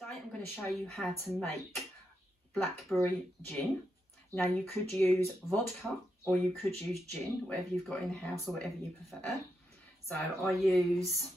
Today I'm going to show you how to make blackberry gin. Now you could use vodka or you could use gin, whatever you've got in the house or whatever you prefer. So I use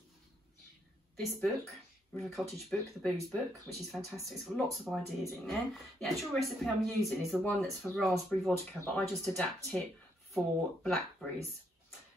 this book, River Cottage book, the booze book, which is fantastic. It's got lots of ideas in there. The actual recipe I'm using is the one that's for raspberry vodka, but I just adapt it for blackberries.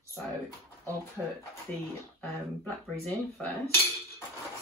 So I'll put the um, blackberries in first.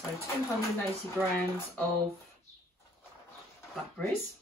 So 280 grams of blackberries.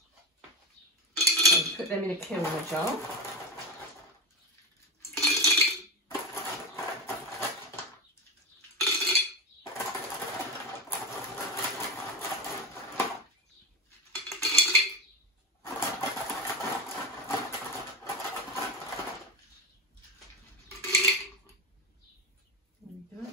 So put them in a Kilner jar.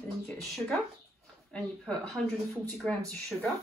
Then you get sugar and you put 140 grams of sugar.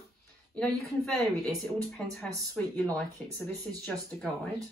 You know, you can vary this. It all depends how sweet you like it. So this is just a guide.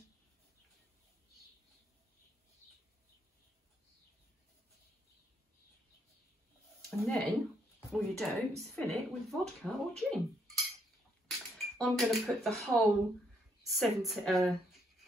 And then all you do is fill it with vodka or gin. I'm going to put the whole 70, uh,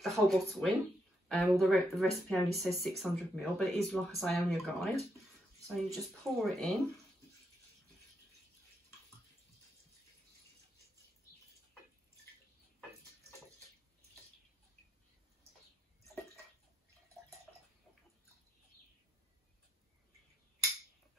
the whole bottle in. Um, well, the, re the recipe only says 600 ml, but it is, like I say, only a guide. So you just pour it in.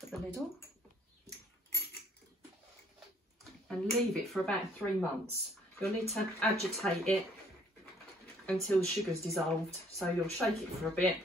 Put the lid on. And leave it for about three months. You'll need to agitate it until the sugar's dissolved. So you'll shake it for a bit.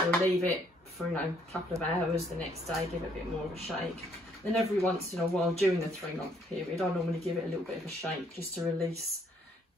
You'll leave it for you know a couple of hours the next day, give it a bit more of a shake. Then every once in a while during the three month period, I normally give it a little bit of a shake just to release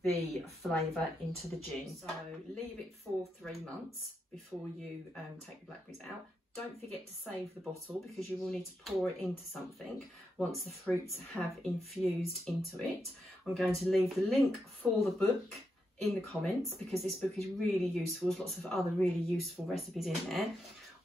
the flavour into the gin. So leave it for three months before you um, take the blackberries out. Don't forget to save the bottle because you will need to pour it into something once the fruits have infused into it. I'm going to leave the link for the book in the comments because this book is really useful. There's lots of other really useful recipes in there.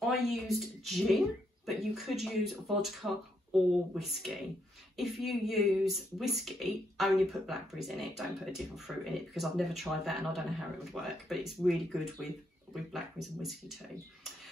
I used gin, but you could use vodka or whiskey. If you use whiskey, only put blackberries in it. Don't put a different fruit in it because I've never tried that and I don't know how it would work, but it's really good with, with blackberries and whiskey too.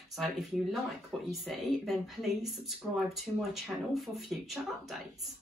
So if you like what you see, then please subscribe to my channel for future updates.